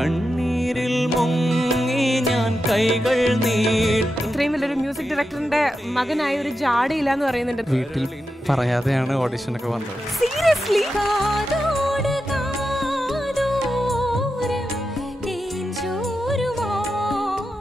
കണ്ണീരിൽ മുങ്ങി ഞാൻ കൈകൾ നീട്ടും. ഇത്രയും വലിയൊരു മ്യൂസിക് ഡയറക്ടറിന്റെ മകനായ ഒരു ജാടയില്ല എന്ന് പറയുന്നുണ്ട്. വീട്ടിൽ പറയാതെയാണ് ഓഡിഷനൊക്കെ വന്നത്. സീരിയസ്ലി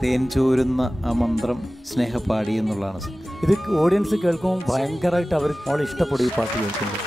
തേൻ ചോരുന്ന ആ മന്ത്രം സ്നേഹപ്പാടി എന്നുള്ളതാണ് ഇത് ഓഡിയൻസ് കേൾക്കുമ്പോൾ ഭയങ്കരമായിട്ട് അവർ മോളെ ഇഷ്ടപ്പെടും ഈ പാട്ട് കേൾക്കുമ്പോൾ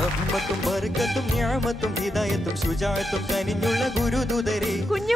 റഹ്മത്തും ബർക്കത്തും ഞാമത്തും ഹിദായത്തും ശുജാഅത്തും കനിഞ്ഞുള്ള ഗുരുദുതരെ കുഞ്ഞു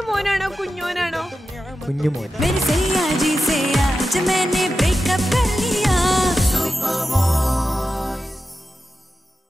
മോനാണോ കുഞ്ഞോനാണോ കുഞ്ഞുമോൻ.